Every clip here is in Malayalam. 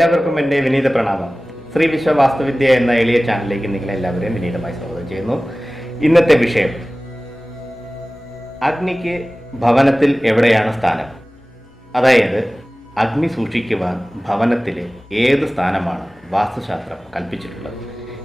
എല്ലാവർക്കും എന്റെ വിനീത പ്രണാമം. ശ്രീ വിശ്വ വാസ്തുവിദ്യ എന്ന എളിയ ചാനലിലേക്ക് നിങ്ങളെ എല്ലാവരെയും വിനീതമായി സ്വാഗതം ചെയ്യുന്നു. ഇന്നത്തെ വിഷയം അഗ്നിക്ക് ഭവനത്തിൽ എവിടെയാണ് സ്ഥാനം? അതായത് അഗ്നി സൂക്ഷിക്കുവാൻ ഭവനത്തിൽ ഏത് സ്ഥാനമാണ് വാസ്തുശാസ്ത്രം കൽപ്പിച്ചിട്ടുള്ളത്?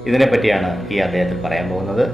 ഇതിനെപ്പറ്റിയാണ് ഈ അദ്ദേഹത്തിൽ പറയാൻ പോകുന്നത്.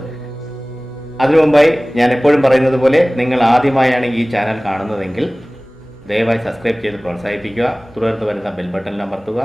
അതിനു മുമ്പായി ഞാൻ എപ്പോഴും പറയുന്നത് പോലെ നിങ്ങൾ ആദ്യമായാണ് ഈ ചാനൽ കാണുന്നതെങ്കിൽ ദയവായി സബ്സ്ക്രൈബ് ചെയ്ത് പ്രോത്സാഹിപ്പിക്കുക. തുടർന്ന് വരുന്ന ബെൽ ബട്ടണിൽ അമർത്തുക.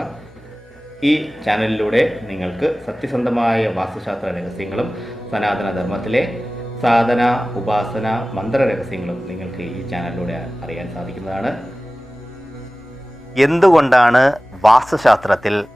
ഈ ചാനലിലൂടെ നിങ്ങൾക്ക് സത്യസന്ധമായ വാസ്തുശാസ്ത്ര രഹസ്യങ്ങളും സനാതന ധർമ്മത്തിലെ സാധന ഉപാസന മന്ത്ര രഹസ്യങ്ങളും നിങ്ങൾക്ക് ഈ ചാനലിലൂടെ അറിയാൻ സാധിക്കുന്നതാണ്. എന്തുകൊണ്ടാണ് വാസ്തുശാസ്ത്രത്തിൽ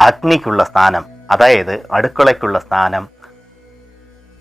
അഗ്നിക്കുള്ള സ്ഥാനം അതായത് അടുക്കളയ്ക്കുള്ള സ്ഥാനം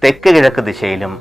തെക്ക് കിഴക്ക് ദിശയിലും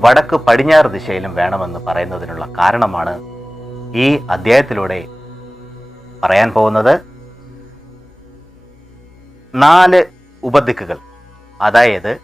വടക്ക് പടിഞ്ഞാറ് ദിശയിലും വേണമെന്ന് പറയുന്നതിനുള്ള കാരണമാണ് ഈ അദ്ധ്യായത്തിലൂടെ പറയാൻ പോകുന്നത് നാല് ഉപദിക്കുകൾ. അതായത്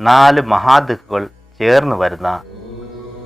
നാല് മഹാദിക്കുകൾ ചേർന്ന് വരുന്ന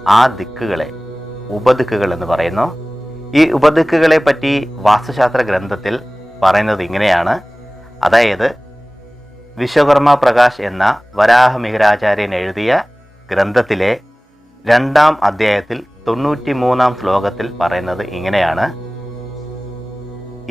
ആ ദിക്കുകളെ ഉപദിക്കുകൾ എന്ന് പറയുന്നു. ഈ ഉപദിക്കുകളെ പറ്റി വാസ്തുശാസ്ത്ര ഗ്രന്ഥത്തിൽ പറയുന്നത് ഇങ്ങനെയാണ്. അതായത് വിശ്വകർമ്മ പ്രകാശ് എന്ന വരാഹമിഹിരാചാര്യൻ എഴുതിയ ഗ്രന്ഥത്തിലെ രണ്ടാം അധ്യായത്തിൽ തൊണ്ണൂറ്റി മൂന്നാം ശ്ലോകത്തിൽ പറയുന്നത് ഇങ്ങനെയാണ്.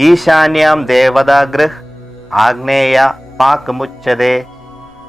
ഈശാന്യാം ദേവതാഗൃഹ് ആഗ്നേയ പാക് മുച്ചതേ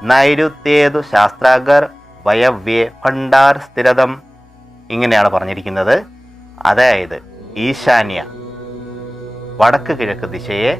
നൈരുത്യേതു ശാസ്ത്രാഗർ വയവ്യേ ഭണ്ഡാർ സ്ഥിരതം ഇങ്ങനെയാണ് പറഞ്ഞിരിക്കുന്നത്. അതായത് ഈശാന്യ വടക്ക് കിഴക്ക് ദിശയെ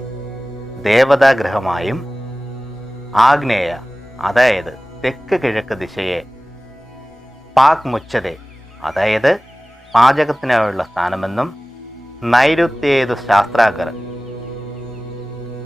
ദേവതാഗ്രഹമായും ആഗ്നേയ അതായത് തെക്ക് കിഴക്ക് ദിശയെ പാക് മുച്ചതെ അതായത് പാചകത്തിനായുള്ള സ്ഥാനമെന്നും നൈരുത്യേതു ശാസ്ത്രാകർ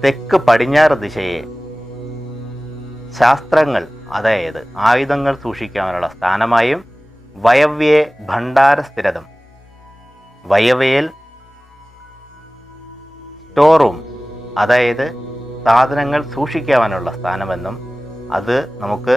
തെക്ക് പടിഞ്ഞാറ് ദിശയെ ശാസ്ത്രങ്ങൾ അതായത് ആയുധങ്ങൾ സൂക്ഷിക്കാനുള്ള സ്ഥാനമായും വയവ്യെ ഭണ്ഡാര സ്ഥിരതം വയവയിൽ സ്റ്റോറൂം അതായത് സാധനങ്ങൾ സൂക്ഷിക്കാനുള്ള സ്ഥാനമെന്നും അത് നമുക്ക്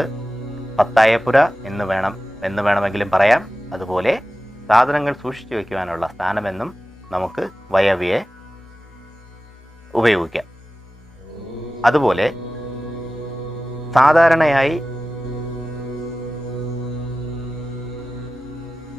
പത്തായപ്പുര എന്ന് വേണം എന്ന് വേണമെങ്കിലും പറയാം. അതുപോലെ സാധനങ്ങൾ സൂക്ഷിച്ചു വയ്ക്കുവാനുള്ള സ്ഥാനമെന്നും നമുക്ക് വയവിയെ ഉപയോഗിക്കാം. അതുപോലെ സാധാരണയായി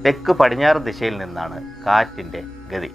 തെക്ക് പടിഞ്ഞാറ് ദിശയിൽ നിന്നാണ് കാറ്റിന്റെ ഗതി.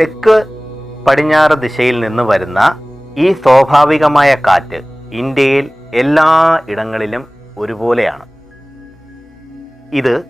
തെക്ക് പടിഞ്ഞാറ് ദിശയിൽ നിന്ന് വരുന്ന ഈ സ്വാഭാവികമായ കാറ്റ് ഇന്ത്യയിൽ എല്ലാ ഇടങ്ങളിലും ഒരുപോലെയാണ്. ഇത്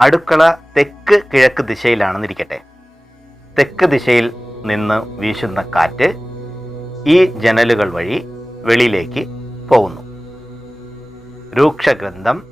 അടുക്കള തെക്ക് കിഴക്ക് ദിശയിലാണെന്നിരിക്കട്ടെ തെക്ക് ദിശയിൽ നിന്ന് വീശുന്ന കാറ്റ് ഈ ജനലുകൾ വഴി വെളിയിലേക്ക് പോകുന്നു. രൂക്ഷഗ്രന്ഥം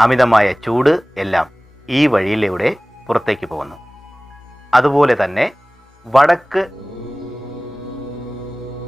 അമിതമായ ചൂട് എല്ലാം ഈ വഴിയിലൂടെ പുറത്തേക്ക് പോകുന്നു. അതുപോലെ തന്നെ വടക്ക്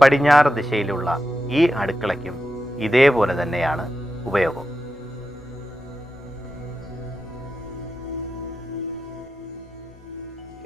പടിഞ്ഞാറ് ദിശയിലുള്ള ഈ അടുക്കളയ്ക്കും ഇതേപോലെ തന്നെയാണ് ഉപയോഗം.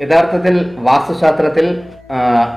യഥാർത്ഥത്തിൽ വാസ്തുശാസ്ത്രത്തിൽ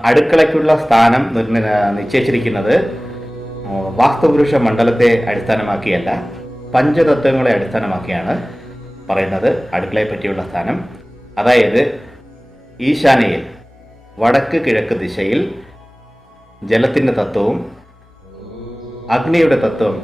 അടുക്കളയ്ക്കുള്ള സ്ഥാനം നിശ്ചയിച്ചിരിക്കുന്നത് വാസ്തുപുരുഷ മണ്ഡലത്തെ അടിസ്ഥാനമാക്കിയല്ല പഞ്ചതത്വങ്ങളെ അടിസ്ഥാനമാക്കിയാണ് പറയുന്നത് അടുക്കളയെ പറ്റിയുള്ള സ്ഥാനം. അതായത് ഈശാനയിൽ വടക്ക് കിഴക്ക് ദിശയിൽ ജലത്തിന്റെ തത്വവും അഗ്നിയുടെ തത്വം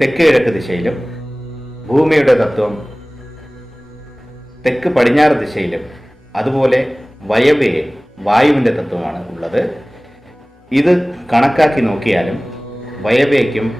തെക്ക് കിഴക്ക് ദിശയിലും ഭൂമിയുടെ തത്വം തെക്ക് പടിഞ്ഞാറ് ദിശയിലും. അതുപോലെ വയവേ വായുവിന്റെ തത്വമാണ് ഉള്ളത്. ഇത് കണക്കാക്കി നോക്കിയാലും വയവയ്ക്കും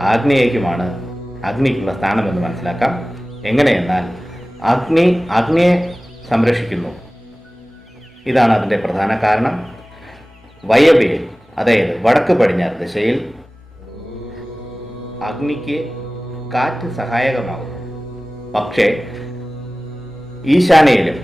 ആഗ്നേയയ്ക്കുമാണ് അഗ്നിക്കുള്ള സ്ഥാനമെന്ന് മനസ്സിലാക്കാം. എങ്ങനെയെന്നാൽ അഗ്നി അഗ്നിയെ സംരക്ഷിക്കുന്നു. ഇതാണ് അതിന്റെ പ്രധാന കാരണം. വയവയിൽ അതായത് വടക്ക് പടിഞ്ഞാറ് ദിശയിൽ അഗ്നിക്ക് കാറ്റ് സഹായകമാകുന്നു. പക്ഷേ ഈശാനയിലും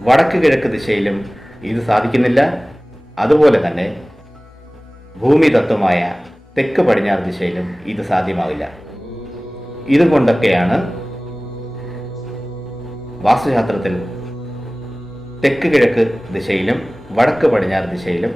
വടക്ക് കിഴക്ക് ദിശയിലും ഇത് സാധിക്കുന്നില്ല. അതുപോലെ തന്നെ ഭൂമി തത്വമായ തെക്ക് പടിഞ്ഞാറ് ദിശയിലും ഇത് സാധ്യമാവില്ല ഇതുകൊണ്ടൊക്കെയാണ് വാസ്തുശാസ്ത്രത്തിൽ തെക്ക് കിഴക്ക് ദിശയിലും വടക്ക് പടിഞ്ഞാറ് ദിശയിലും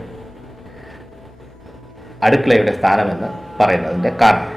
അടുക്കളയുടെ സ്ഥാനമെന്ന് പറയുന്നതിന്റെ കാരണം.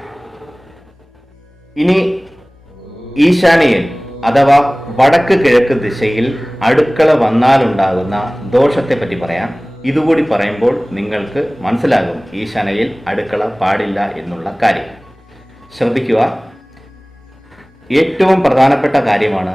ഇനി ഈശാനിയിൽ അഥവാ വടക്ക് കിഴക്ക് ദിശയിൽ അടുക്കള വന്നാലുണ്ടാകുന്ന ദോഷത്തെ പറ്റി പറയാം. ഇതുകൂടി പറയുമ്പോൾ നിങ്ങൾക്ക് മനസ്സിലാകും ഈശാനയിൽ അടുക്കള പാടില്ല എന്നുള്ള കാര്യം. ശ്രദ്ധിക്കുക. ഏറ്റവും പ്രധാനപ്പെട്ട കാര്യമാണ്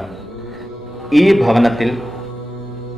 ഈ ഭവനത്തിൽ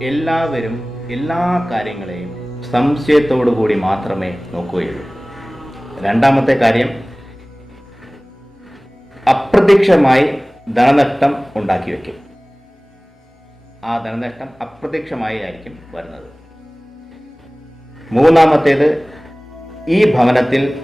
എല്ലാവരും എല്ലാ കാര്യങ്ങളെയും സംശയത്തോടു കൂടി മാത്രമേ നോക്കുകയുള്ളൂ. രണ്ടാമത്തെ കാര്യം അപ്രത്യക്ഷമായി ധനനഷ്ടം ഉണ്ടാക്കി വയ്ക്കും. ആ ധനനഷ്ടം അപ്രത്യക്ഷമായി ആയിരിക്കും വരുന്നത്. മൂന്നാമത്തേത് ഈ ഭവനത്തിൽ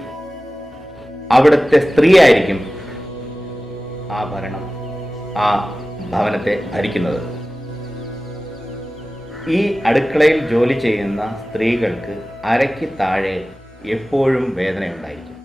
അവിടുത്തെ സ്ത്രീ ആയിരിക്കും ആ ഭരണം ആ ഭവനത്തെ ഭരിക്കുന്നത്. ഈ അടുക്കളയിൽ ജോലി ചെയ്യുന്ന സ്ത്രീകൾക്ക് അരയ്ക്ക് താഴെ എപ്പോഴും വേദനയുണ്ടായിരിക്കും.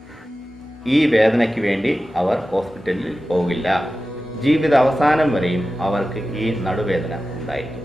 ഈ വേദനയ്ക്ക് വേണ്ടി അവർ ഹോസ്പിറ്റലിൽ പോകില്ല. ജീവിത അവസാനം വരെയും അവർക്ക് ഈ നടുവേദന ഉണ്ടായിരിക്കും.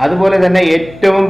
അതുപോലെ തന്നെ ഏറ്റവും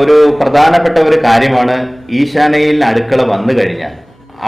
ഒരു പ്രധാനപ്പെട്ട ഒരു കാര്യമാണ് ഈശാനയിൽ അടുക്കള വന്നു കഴിഞ്ഞാൽ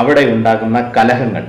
അവിടെ ഉണ്ടാകുന്ന കലഹങ്ങൾ.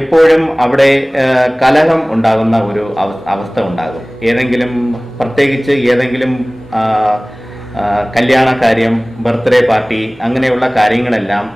എപ്പോഴും അവിടെ കലഹം ഉണ്ടാകുന്ന ഒരു അവസ്ഥ ഉണ്ടാകും. ഏതെങ്കിലും പ്രത്യേകിച്ച് ഏതെങ്കിലും കല്യാണ കാര്യം ബർത്ത്ഡേ പാർട്ടി അങ്ങനെയുള്ള കാര്യങ്ങളെല്ലാം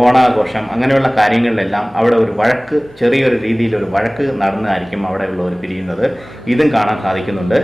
ഓണാഘോഷം അങ്ങനെയുള്ള കാര്യങ്ങളിലെല്ലാം അവിടെ ഒരു വഴക്ക് ചെറിയൊരു രീതിയിൽ ഒരു വഴക്ക് നടന്നതായിരിക്കും അവിടെ ഉള്ളവർ പിരിയുന്നത്. ഇതും കാണാൻ സാധിക്കുന്നുണ്ട്.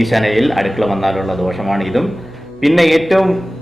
ഈശാനയിൽ അടുക്കള വന്നാലുള്ള ദോഷമാണ് ഇതും. പിന്നെ ഏറ്റവും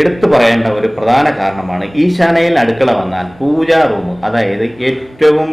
എടുത്തു പറയേണ്ട ഒരു പ്രധാന കാരണമാണ് ഈശാനയിൽ അടുക്കള വന്നാൽ പൂജാ റൂം അതായത് ഏറ്റവും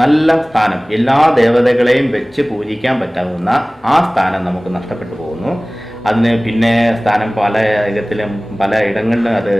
നല്ല സ്ഥാനം എല്ലാ ദേവതകളെയും വെച്ച് പൂജിക്കാൻ പറ്റാവുന്ന ആ സ്ഥാനം നമുക്ക് നഷ്ടപ്പെട്ടു പോകുന്നു. അതിന് പിന്നെ സ്ഥാനം പല ഇടത്തിലും പല ഇടങ്ങളിലും അത്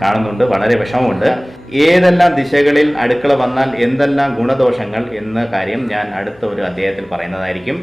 കാണുന്നുണ്ട് വളരെ വിഷമമുണ്ട്. ഏതെല്ലാം ദിശകളിൽ അടുക്കള വന്നാൽ എന്തെല്ലാം ഗുണദോഷങ്ങൾ എന്ന കാര്യം ഞാൻ അടുത്ത ഒരു അധ്യായത്തിൽ പറയുന്നതായിരിക്കും.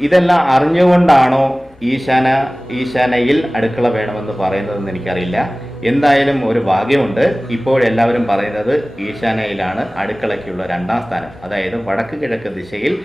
ഇതെല്ലാം അറിഞ്ഞുകൊണ്ടാണോ ഈശാന ഈശാനയിൽ അടുക്കള വേണമെന്ന് പറയുന്നതെന്ന് എനിക്കറിയില്ല. എന്തായാലും ഒരു ഭാഗ്യമുണ്ട്. ഇപ്പോഴെല്ലാവരും പറയുന്നത് ഈശാനയിലാണ് അടുക്കളയ്ക്കുള്ള രണ്ടാം സ്ഥാനം. അതായത് വടക്ക് കിഴക്ക് ദിശയിൽ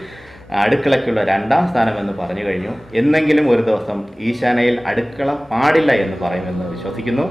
അടുക്കളയ്ക്കുള്ള രണ്ടാം സ്ഥാനം എന്ന് പറഞ്ഞു കഴിഞ്ഞു. എന്നെങ്കിലും ഒരു ദിവസം ഈശാനയിൽ അടുക്കള പാടില്ല എന്ന് പറയുമെന്ന് വിശ്വസിക്കുന്നു.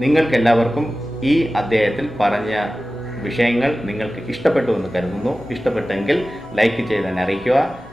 നിങ്ങൾക്കെല്ലാവർക്കും ഈ അദ്ദേഹത്തിൽ പറഞ്ഞ വിഷയങ്ങൾ നിങ്ങൾക്ക് ഇഷ്ടപ്പെട്ടു എന്ന് കരുതുന്നു. ഇഷ്ടപ്പെട്ടെങ്കിൽ ലൈക്ക് ചെയ്ത് അറിയിക്കുക.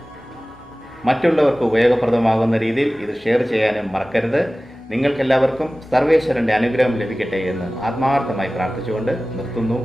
മറ്റുള്ളവർക്ക് ഉപയോഗപ്രദമാകുന്ന രീതിയിൽ ഇത് ഷെയർ ചെയ്യാനും മറക്കരുത്. നിങ്ങൾക്കെല്ലാവർക്കും സർവേശ്വരന്റെ അനുഗ്രഹം ലഭിക്കട്ടെ എന്ന് ആത്മാർത്ഥമായി പ്രാർത്ഥിച്ചുകൊണ്ട് നിർത്തുന്നു.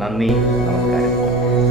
നന്ദി നമസ്കാരം.